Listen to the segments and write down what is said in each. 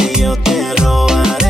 y yo te robaré.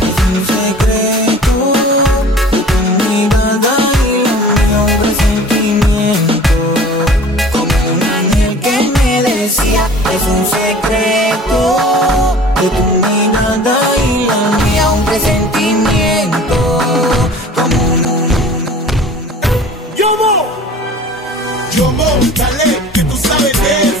Yo montaré, que tú sabes de eso.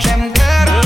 Noche entera.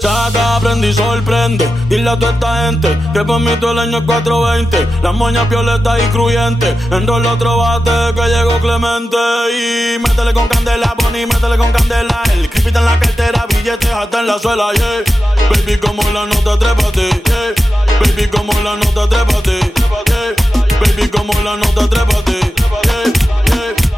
Saca, aprende y sorprende. Dile a toda esta gente que por mí todo el año es 420. Las moñas violetas y cruyentes. Enrola otro bate que llegó Clemente. Y métele con candela, Bonnie, métele con candela. El creepy en la cartera, billetes hasta en la suela, yeah. Baby, como la nota, trépate, yeah. Baby, como la nota, trépate, yeah. Baby, como la nota, trépate, yeah. Yeah, yeah,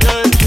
yeah, yeah,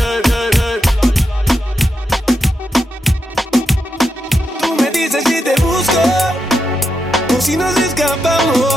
si te busco o si nos escapamos.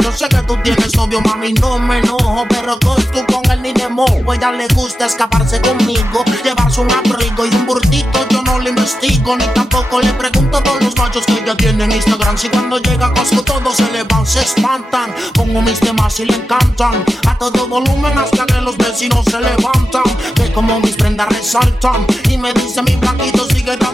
Yo sé que tú tienes obvio, mami, no me enojo. Pero tú con él ni de mojo. Ella le gusta escaparse conmigo, llevarse un abrigo y un burtito. Yo no le investigo, ni tampoco le pregunto a todos los machos que ella tiene en Instagram. Si cuando llega a Costco todos se le van, se espantan. Pongo mis temas y le encantan. A todo volumen hasta que los vecinos se levantan. Ve como mis prendas resaltan. Y me dice mi blanquito ratatam.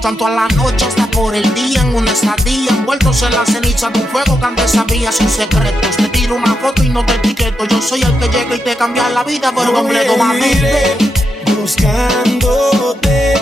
Tanto a la noche hasta por el día en una estadía. Envueltos en la ceniza de un fuego que antes sabía sus secretos. Te tiro una foto y no te etiqueto. Yo soy el que llega y te cambia la vida por completo, mami. Buscándote,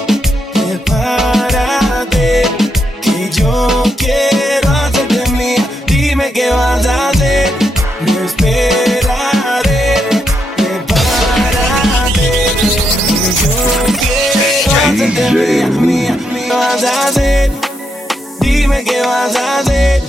vas a hacer.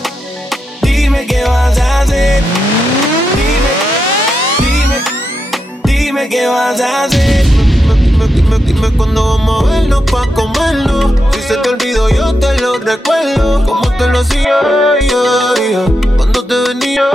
Dime qué vas a hacer. Dime, dime, dime qué vas a hacer. Dime, dime, dime cuándo vamos a vernos pa' comernos. Si se te olvidó, yo te lo recuerdo. Como te lo hacía, ay. cuando te venía.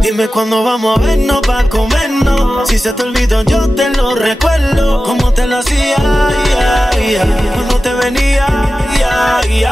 Dime cuándo vamos a vernos pa' comernos. Si se te olvidó, yo te lo recuerdo. Como te lo hacía, ay. cuando te venía. ay.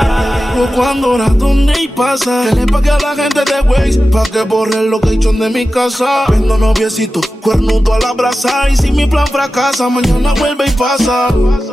O cuando hora donde y pasa Que le pague a la gente de Waze Pa' que borre el location de mi casa Vendo noviecito, cuernudo a la brasa Y si mi plan fracasa, mañana vuelve y pasa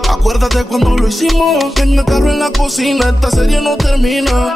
Acuérdate cuando lo hicimos En el carro en la cocina, esta serie no termina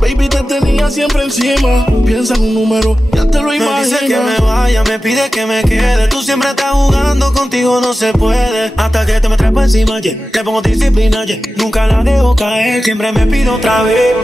Baby, te tenía siempre encima Piensa en un número, ya te lo Me imaginas dice que me vaya, me pide que me quede. Tú siempre estás jugando, contigo no se puede. Hasta que te me traes por encima, yeah. Le pongo disciplina, yeah. Nunca la dejo caer, siempre me pido otra vez.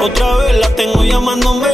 Otra vez la tengo llamándome.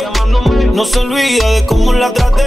No se olvida de cómo la traté.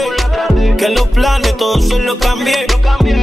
Que los planes todos se los cambié.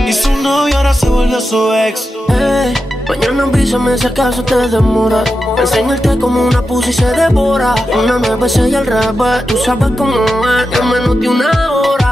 Y su novio ahora se volvió su ex. Eh, mañana avísame si acaso te demora. Enseñarte como una pussy se devora. Una veces y al revés. Tú sabes cómo es, en menos de una hora.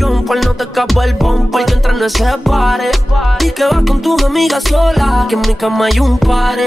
Jumpers. No te escapa el bumper que entra en ese pare. Y que vas con tus amigas sola. Que en mi cama hay un pare.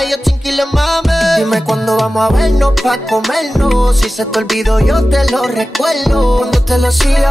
Ellos chinquiles, mami. Dime cuándo vamos a vernos pa' comernos. Si se te olvidó, yo te lo recuerdo. Cuando te lo hacía.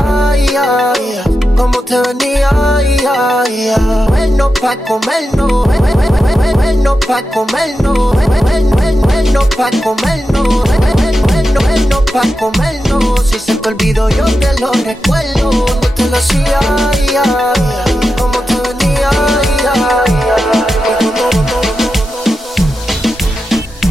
Como te venía, ay, ay. Vernos pa' comernos. Vernos pa' comernos. Vernos pa' comernos. Vernos pa' comernos. Si se te olvidó, yo te lo recuerdo. Cuando te lo hacía,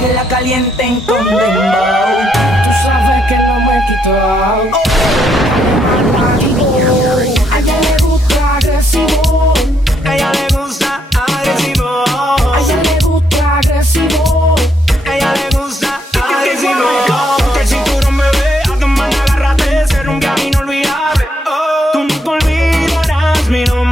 Que la calienten con dembow.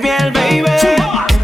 Piel, baby.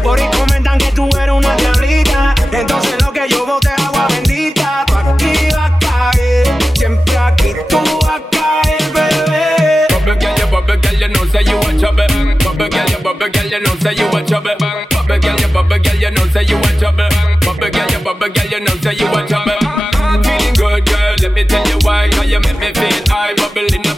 Por ahí comentan que tú eres una diablita. Entonces lo que yo bote es agua bendita. Tú aquí a caer. Siempre aquí tú a caer, bebé. Bubble girl, you bubble girl, you know say you a chubby. Bubble girl, you bubble girl, you know say you a chubby. Bubble girl, you bubble girl, you know say you a chubby. Bubble girl, you bubble girl, you know say you a chubby. I'm feeling good, girl. Let me tell you why. Cause you make me feel high, bubbling up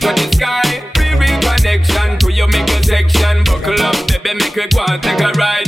to the sky. Free reconnection to your middle section. Buckle up, baby, make we go and take a ride.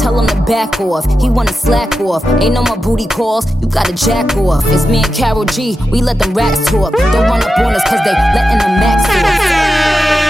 Tell him to back off. He wanna slack off. Ain't no more booty calls. You gotta jack off. It's me and Carol G. We let them rats talk. Don't run up on us cause they letting the max Pero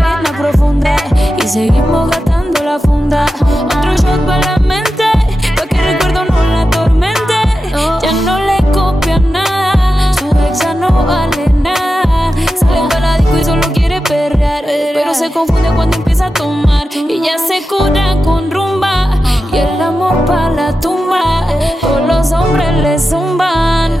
hombres le zumban,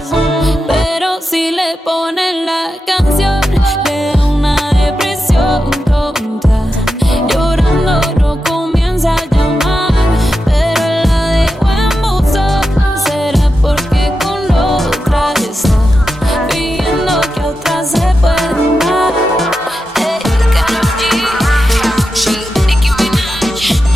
pero si le ponen la canción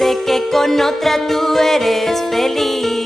sé que con otra tú eres feliz.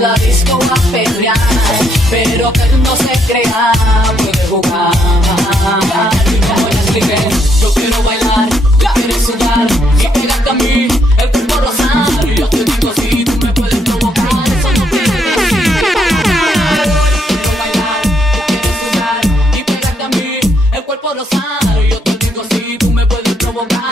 la disco más perrear, pero que no se crea.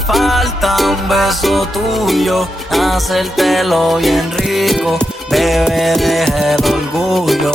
falta un beso tuyo, hacértelo bien rico, bebé, deja el orgullo.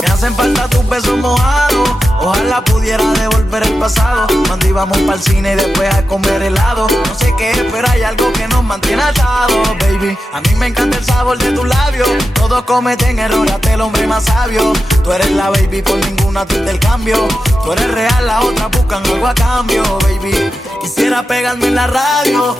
Me hacen falta tus besos mojados Ojalá pudiera devolver el pasado. Cuando íbamos para el cine y después a comer helado. No sé qué es, pero hay algo que nos mantiene atados, baby. A mí me encanta el sabor de tus labios. Todos cometen errores, hasta el hombre más sabio. Tú eres la baby, por ninguna te intercambio. Tú eres real, la otra buscan algo a cambio, baby. Quisiera pegarme en la radio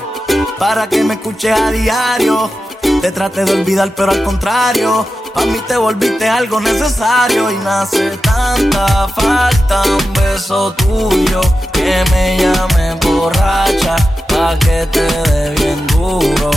para que me escuches a diario. Te trate de olvidar, pero al contrario para mí te volviste algo necesario y nace tanta falta un beso tuyo que me llame borracha pa que te dé bien duro.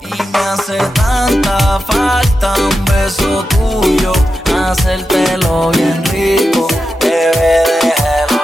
Y me hace tanta falta un beso tuyo, hacértelo bien rico, bebé, déjalo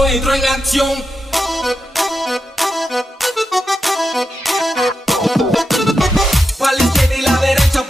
entro en acción. Para la la derecha,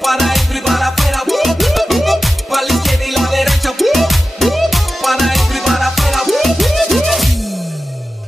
para adentro y para afuera. Para la izquierda y la derecha, para adentro y para afuera.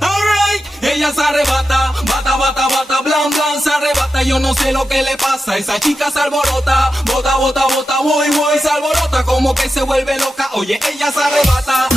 Alright, ella se arrebata, bata, bata, bata, blan, blan, se arrebata. Yo no sé lo que le pasa, esa chica se alborota, bota, bota, bota, voy, voy, se alborota, como que se vuelve loca. Oye, ella se arrebata,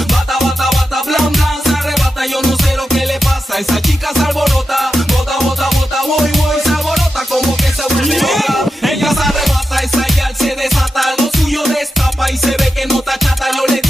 Yo no sé lo que le pasa, esa chica se alborota, bota, bota, bota, voy, voy, se alborota, como que se vuelve loca. Ella se arrebata, esa yal se desata, lo suyo destapa y se ve que no está chata. Yo le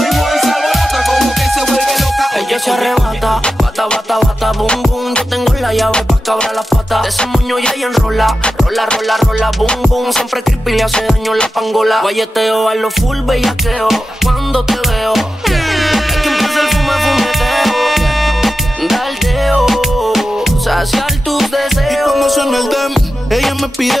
y enrola, rola, rola, rola, boom, boom. Siempre creepy le hace daño la pangola. Guayeteo a lo full bellaqueo cuando te veo. Es que empieza el fume, fumeteo. Daldeo, saciar tus Y deseos. cuando suena el dem, ella me pide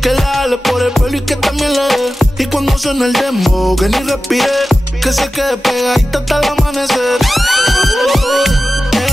que la jale por el pelo y que también le dé. Y cuando suena el demo, que ni respire, que se quede pegadita hasta el amanecer.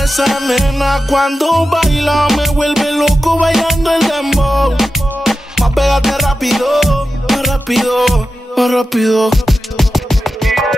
Esa nena cuando baila me vuelve loco bailando el dembow. Más pégate rápido, más rápido, más rápido.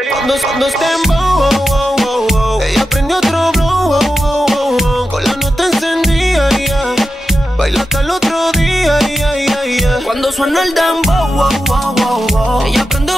Cuando, cuando está en bow, wow, wow, wow, wow. Ella prendió otro blow, wow. Con la nota encendida, ya. Baila hasta el otro día. Cuando suena el dembow, wow, wow, wow, wow. Ella prende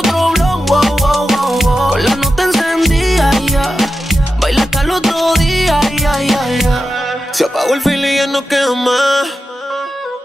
otro día, ya, ya, ya. Se apagó el fili y ya no queda más.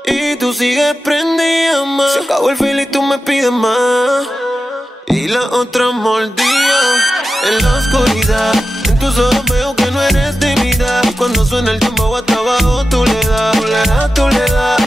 Y tú sigues prendida más. Se acabó el fili y tú me pides más. Y la otra mordida en la oscuridad. En tus ojos veo que no eres de mi edad. Y cuando suena el tiempo hasta abajo, tú le das, tú le das, tú le das.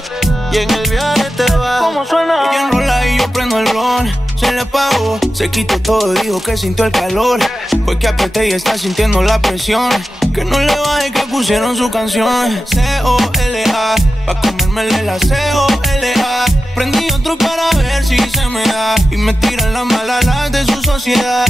Y en el viaje te vas. ¿Cómo suena? Ella enrola y yo prendo el ron. Se le apagó, se quitó todo, dijo que sintió el calor. Fue que apreté y está sintiendo la presión. Que no le baje que pusieron su canción. C-O-L-A, pa' comérmele la C-O-L-A. Prendí otro para ver si se me da. Y me tiran las malas las de su sociedad.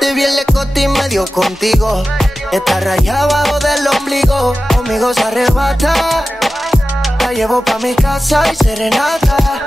Te vi el lecote y me dio contigo. Está rayada abajo del ombligo. Conmigo se arrebata. La llevo pa' mi casa y serenata.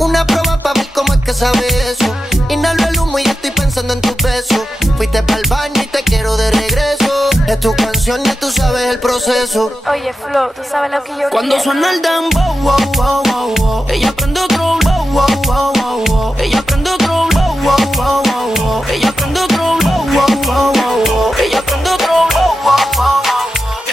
Una prueba pa' ver cómo es que sabe eso. Inhalo el humo y estoy pensando en tu beso. Fuiste pa'l baño y te quiero de regreso. Es tu canción y tú sabes el proceso. Oye, Flo, tú sabes lo que yo Cuando quiero. suena el dembow, wow, wow, wow, wow. Ella prende otro wow, wow, wow,